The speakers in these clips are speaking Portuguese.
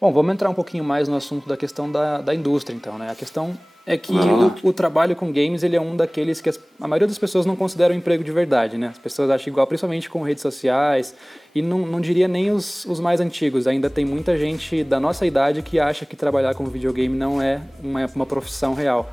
Bom, vamos entrar um pouquinho mais no assunto da questão da, da indústria, então, né? A questão é que o, o, trabalho com games ele é um daqueles que as, a maioria das pessoas não considera um emprego de verdade, né? As pessoas acham igual, principalmente com redes sociais, e não, não diria nem os, os mais antigos. Ainda tem muita gente da nossa idade que acha que trabalhar com videogame não é uma, uma profissão real.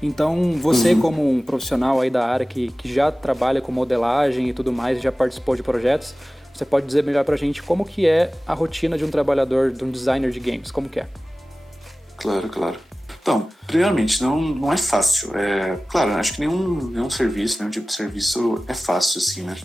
Então, você uhum. como um profissional aí da área que, que já trabalha com modelagem e tudo mais, já participou de projetos, você pode dizer melhor pra gente como que é a rotina de um trabalhador, de um designer de games, como que é? Claro, claro. Então, primeiramente, não, não é fácil. É, claro, acho que nenhum, nenhum serviço, nenhum tipo de serviço é fácil, assim, né?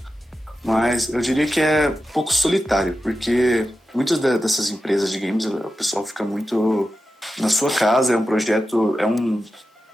Mas eu diria que é um pouco solitário, porque muitas dessas empresas de games, o pessoal fica muito na sua casa, é um projeto, é um,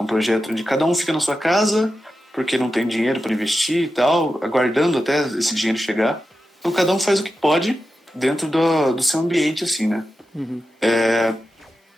um projeto de cada um fica na sua casa, porque não tem dinheiro para investir e tal, aguardando até esse dinheiro chegar. Então cada um faz o que pode dentro do, do seu ambiente, assim, né? Uhum. É,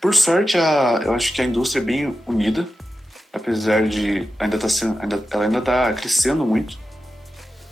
por sorte, a, eu acho que a indústria é bem unida, apesar de ainda tá sendo, ainda, ela ainda está crescendo muito,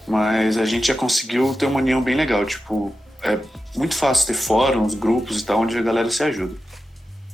mas a gente já conseguiu ter uma união bem legal. Tipo, é muito fácil ter fóruns, grupos e tal, onde a galera se ajuda.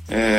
É,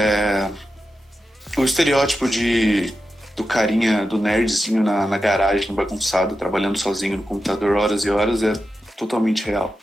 o estereótipo de do carinha, do nerdzinho na, na garagem, bagunçado, trabalhando sozinho no computador horas e horas é totalmente real.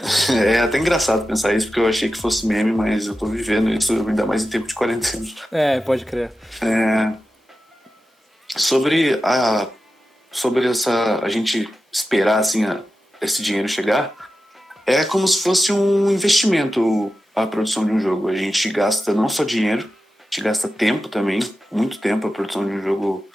É até engraçado pensar isso, porque eu achei que fosse meme, mas eu tô vivendo isso ainda mais em tempo de quarentena. É, pode crer. É, sobre a sobre essa a gente esperar assim a, esse dinheiro chegar, é como se fosse um investimento a produção de um jogo. A gente gasta não só dinheiro, gente gasta tempo também, muito tempo a produção de um jogo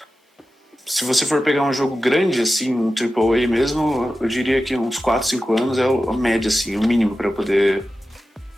se você for pegar um jogo grande, assim, um AAA mesmo, eu diria que uns 4, 5 anos é a média, assim, o mínimo para poder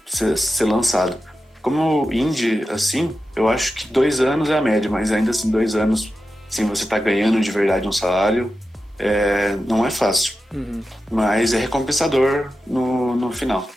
ser, ser, lançado. Como indie, assim, eu acho que dois anos é a média, mas ainda assim, dois anos, sem você tá ganhando de verdade um salário, é, não é fácil. Uhum. Mas é recompensador no, no final.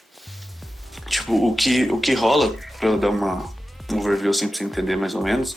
Tipo, o que, o que rola, pra eu dar uma, um overview assim pra você entender mais ou menos,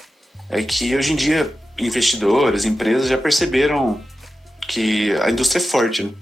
é que hoje em dia investidores, empresas já perceberam que a indústria é forte, né?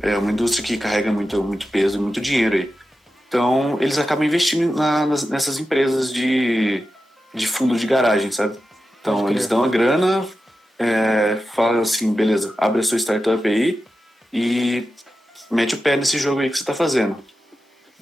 É uma indústria que carrega muito, muito peso e muito dinheiro aí. Então, eles acabam investindo na, nas, nessas empresas de, de fundo de garagem, sabe? Então, eles dão a grana, é, falam assim, beleza, abre a sua startup aí e mete o pé nesse jogo aí que você está fazendo.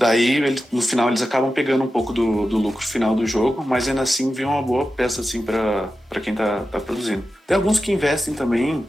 Daí, ele, no final, eles acabam pegando um pouco do, do, lucro final do jogo, mas ainda assim vem uma boa peça assim para quem tá, tá produzindo. Tem alguns que investem também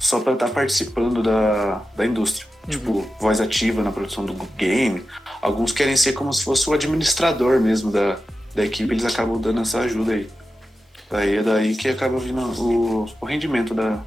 só para estar tá participando da, da indústria. Uhum. Tipo, voz ativa na produção do game. Alguns querem ser como se fosse o administrador mesmo da, da equipe, eles acabam dando essa ajuda aí. Daí é daí que acaba vindo o, o rendimento da,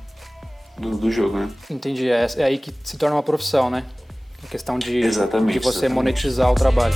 do, do jogo, né? Entendi. É, é aí que se torna uma profissão, né? Questão de, exatamente, de você exatamente. monetizar o trabalho.